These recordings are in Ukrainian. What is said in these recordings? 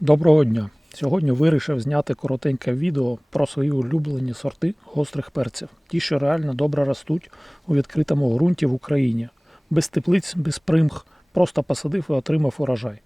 Доброго дня! Сьогодні вирішив зняти коротеньке відео про свої улюблені сорти гострих перців. Ті, що реально добре ростуть у відкритому ґрунті в Україні. Без теплиць, без примх, просто посадив і отримав урожай.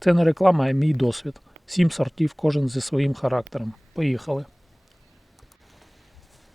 Це не реклама, а мій досвід. Сім сортів, кожен зі своїм характером. Поїхали.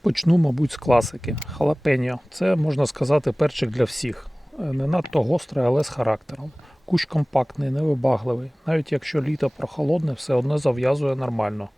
Почну, мабуть, з класики. Халапеньо. Це, можна сказати, перчик для всіх. Е, Не надто гострий, але з характером. Кущ компактний, невибагливий. Навіть якщо літо прохолодне, все одно зав'язує нормально.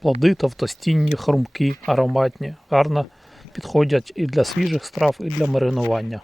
Плоди товстостінні, хрумкі, ароматні, гарно підходять і для свіжих страв, і для маринування.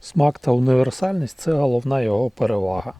Смак та універсальність це головна його перевага.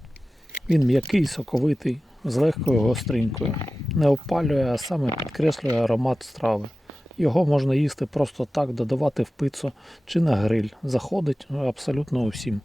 Він м'який, соковитий, з легкою гостринкою. Не опалює, а саме підкреслює аромат страви. Його можна їсти просто так, додавати в пиццу чи на гриль. Заходить абсолютно усім.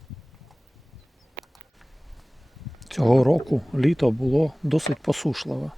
Цього року літо було досить посушливе,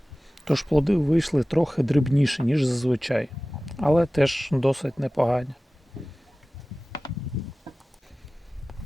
тож плоди вийшли трохи дрібніші, ніж зазвичай, але теж досить непогані.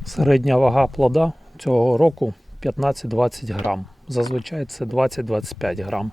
Середня вага плода цього року 15-20 грам. Зазвичай це 20-25 грам.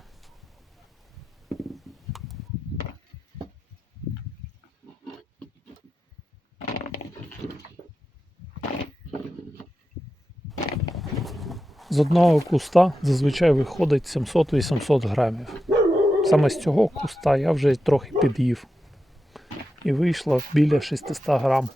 З одного куста зазвичай виходить 700-800 грамів. Саме з цього куста я вже трохи під'їв. І вийшло біля 600 грам.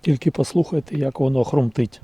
Тільки послухайте, як воно хрумтить.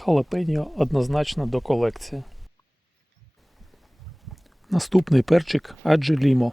Халапеньо однозначно до колекції. Наступний перчик Аджі Лімо.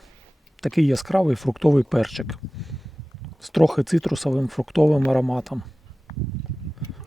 Такий яскравий фруктовий перчик з трохи цитрусовим фруктовим ароматом.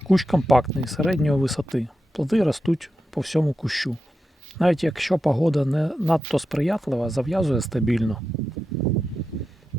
Кущ компактний, середньої висоти. Плоди ростуть по всьому кущу. Навіть якщо погода не надто сприятлива, зав'язує стабільно.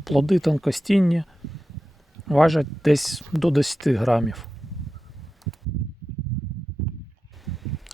Плоди тонкостінні важать десь до 10 грамів.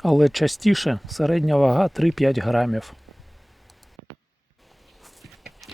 Але частіше середня вага 3-5 грамів.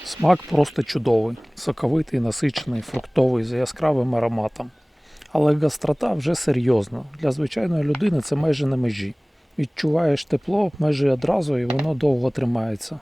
Смак просто чудовий, соковитий, насичений, фруктовий, з яскравим ароматом. Але гастрота вже серйозна. Для звичайної людини це майже на межі. Відчуваєш тепло майже одразу і воно довго тримається.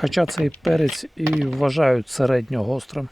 Хоча цей перець і вважають середньо гострим.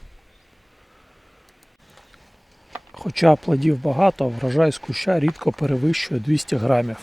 Хоча плодів багато, врожай з куща рідко перевищує 200 грамів,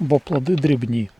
бо плоди дрібні.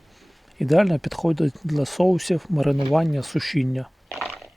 Ідеально підходять для соусів, маринування, сушіння.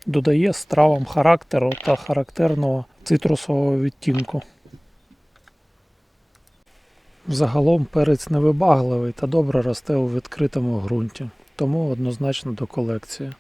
Додає стравам характеру та характерного цитрусового відтінку. Загалом перець невибагливий та добре росте у відкритому ґрунті, тому однозначно до колекції.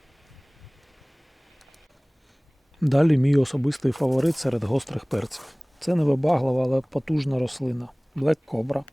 Далі мій особистий фаворит серед гострих перців. Це невибаглива, але потужна рослина Black Cobra.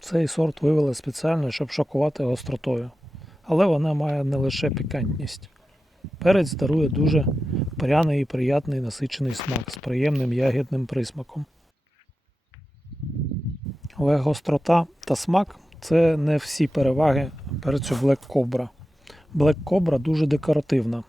Цей сорт вивели спеціально, щоб шокувати гостротою. Але вона має не лише пікантність. Перець дарує дуже пряний і приятний насичений смак з приємним ягідним присмаком. Але гострота та смак це не всі переваги перцю Black Cobra. Black Cobra дуже декоративна.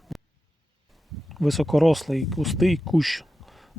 Високорослий пустий кущ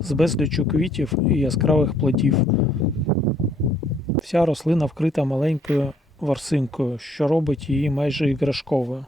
з безліччю квітів і яскравих плодів. Вся рослина вкрита маленькою ворсинкою, що робить її майже іграшковою.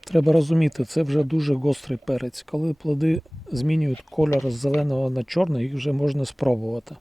Треба розуміти, це вже дуже гострий перець. Коли плоди змінюють кольор з зеленого на чорний, їх вже можна спробувати.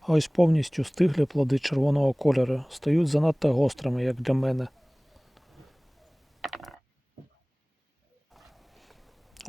А ось повністю стиглі плоди червоного кольору стають занадто гострими, як для мене.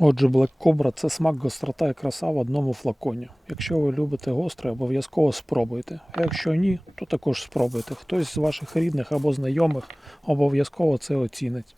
Отже, Black Cobra – це смак, гострота і краса в одному флаконі. Якщо ви любите гостре, обов'язково спробуйте. А якщо ні, то також спробуйте. Хтось з ваших рідних або знайомих обов'язково це оцінить.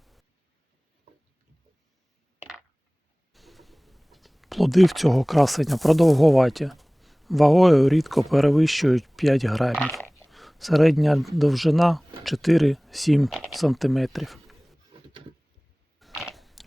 Плоди в цього красення продовговаті. Вагою рідко перевищують 5 грамів. Середня довжина 4-7 см.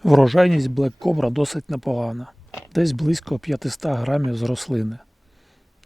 Врожайність Black Cobra досить непогана, десь близько 500 грамів з рослини.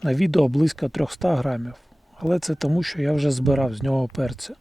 На відео близько 300 грамів, але це тому, що я вже збирав з нього перця.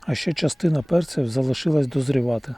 А ще частина перців залишилась дозрівати.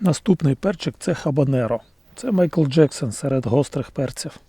Наступний перчик це хабанеро. Це Майкл Джексон серед гострих перців.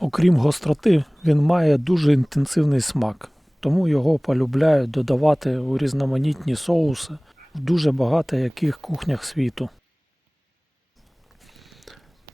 Окрім гостроти, він має дуже інтенсивний смак, тому його полюбляють додавати у різноманітні соуси в дуже багато яких кухнях світу.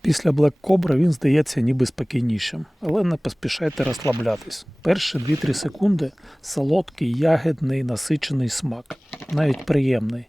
Після Black Cobra він здається ніби спокійнішим, але не поспішайте розслаблятись. Перші 2-3 секунди солодкий, ягідний, насичений смак, навіть приємний.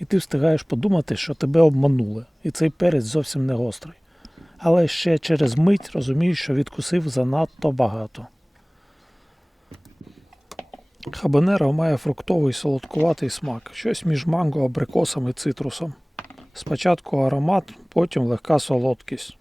І ти встигаєш подумати, що тебе обманули, і цей перець зовсім не гострий. Але ще через мить розумієш, що відкусив занадто багато. Хабанеро має фруктовий солодкуватий смак, щось між манго, абрикосом і цитрусом. Спочатку аромат, потім легка солодкість.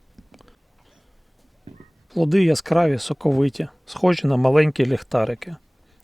Плоди яскраві, соковиті, схожі на маленькі ліхтарики.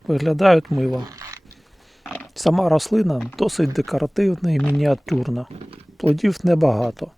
Виглядають мило. Сама рослина досить декоративна і мініатюрна. Плодів небагато,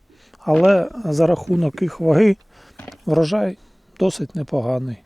але за рахунок їх ваги врожай досить непоганий.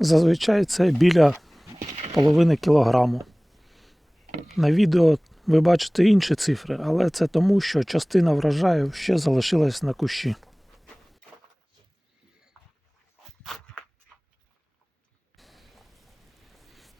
Зазвичай це біля половини кілограму. На відео ви бачите інші цифри, але це тому, що частина врожаю ще залишилась на кущі.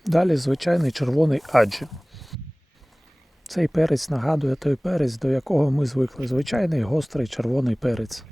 Далі звичайний червоний аджі. Цей перець нагадує той перець, до якого ми звикли. Звичайний гострий червоний перець.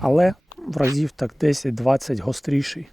Але в разів так 10-20 гостріший.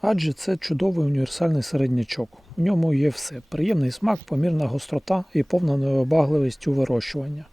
Аджі це чудовий універсальний середнячок. У ньому є все: приємний смак, помірна гострота і повна невибагливість у вирощуванні.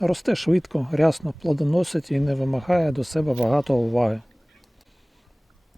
Росте швидко, рясно, плодоносить і не вимагає до себе багато уваги.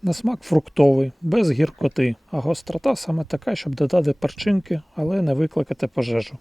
На смак фруктовий, без гіркоти, а гострота саме така, щоб додати перчинки, але не викликати пожежу.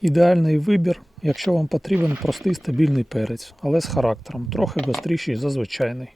Ідеальний вибір, якщо вам потрібен простий стабільний перець, але з характером, трохи гостріший за звичайний.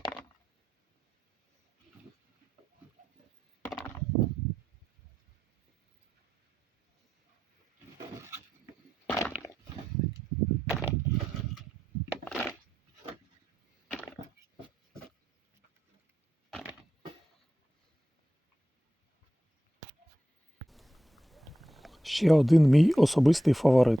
Ще один мій особистий фаворит.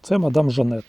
Це мадам Жанет.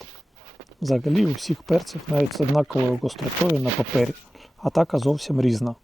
Взагалі у всіх перців навіть з однаковою гостротою на папері, а така зовсім різна.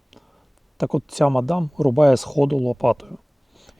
Так от ця мадам рубає сходу лопатою.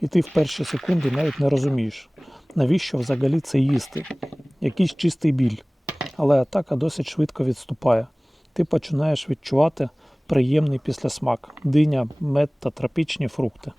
І ти в перші секунди навіть не розумієш, навіщо взагалі це їсти. Якийсь чистий біль. Але атака досить швидко відступає. Ти починаєш відчувати приємний післясмак, диня, мед та тропічні фрукти.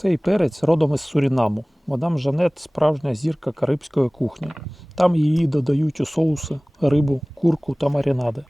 Цей перець родом із Сурінаму. Мадам Жанет справжня зірка карибської кухні. Там її додають у соуси, рибу, курку та марінади.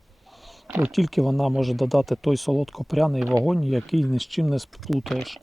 Бо тільки вона може додати той солодко-пряний вогонь, який ні з чим не сплутаєш.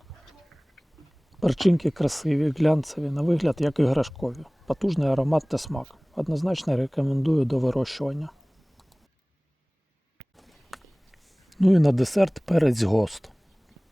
Перчинки красиві, глянцеві, на вигляд як іграшкові. Потужний аромат та смак. Однозначно рекомендую до вирощування. Ну і на десерт перець гост.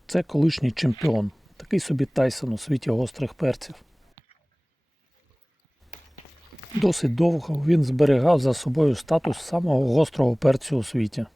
Це колишній чемпіон. Такий собі Тайсон у світі гострих перців. Досить довго він зберігав за собою статус самого гострого перцю у світі.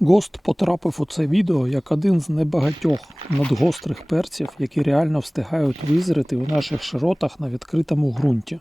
Гост потрапив у це відео як один з небагатьох надгострих перців, які реально встигають визріти у наших широтах на відкритому ґрунті.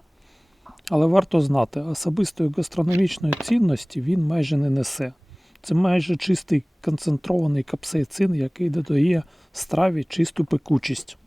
Але варто знати, особистої гастрономічної цінності він майже не несе. Це майже чистий концентрований капсаїцин, який додає страві чисту пекучість.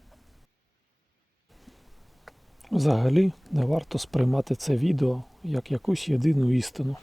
Взагалі не варто сприймати це відео як якусь єдину істину.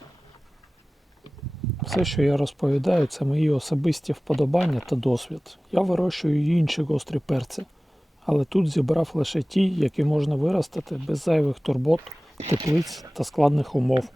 Все, що я розповідаю, це мої особисті вподобання та досвід. Я вирощую інші гострі перці, але тут зібрав лише ті, які можна виростити без зайвих турбот, теплиць та складних умов.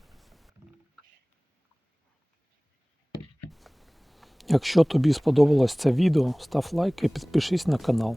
Якщо тобі сподобалось це відео, став лайк і підпишись на канал.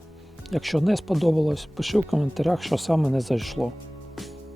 Якщо не сподобалось, пиши в коментарях, що саме не зайшло.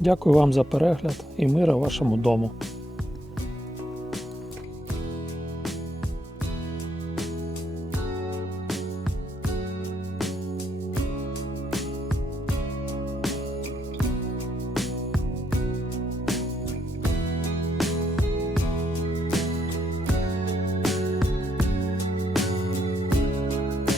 Дякую вам за перегляд і мира вашому дому.